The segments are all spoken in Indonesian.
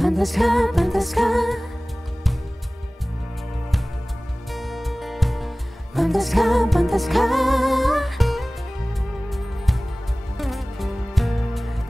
Pandaska, Pandaska. Pandaska, Pandaska.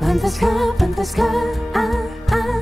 Pandaska, Pandaska. Ah, ah.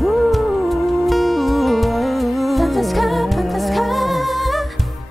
Ooh. Pandaska, Pandaska.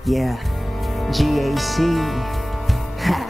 Yeah. GAC. Ha.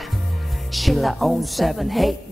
Sheila on 7, 8.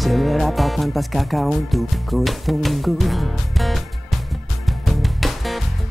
Seberapa pantas kakak untuk ku tunggu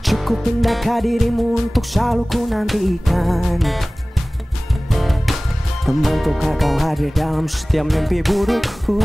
Cukup indahkah dirimu untuk selalu ku nantikan? Membantukah kau hadir dalam setiap mimpi burukku?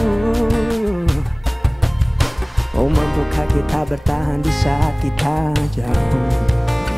Oh mampukah kita bertahan di saat kita jauh?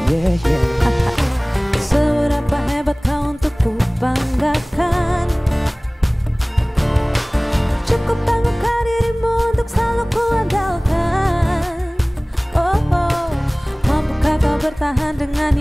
Yeah yeah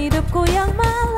hidupku yang malu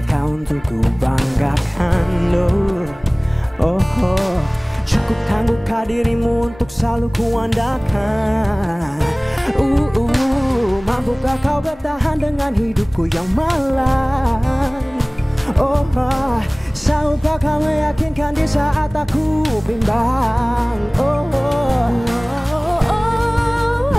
Hebat kau untuk ku banggakan oh, oh, oh. Cukup tanggungkah dirimu untuk selalu ku andalkan uh, uh. Mampukah kau bertahan dengan hidupku yang malang Oh, oh. Sanggupkah kau meyakinkan di saat aku bimbang Oh,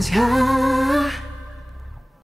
家.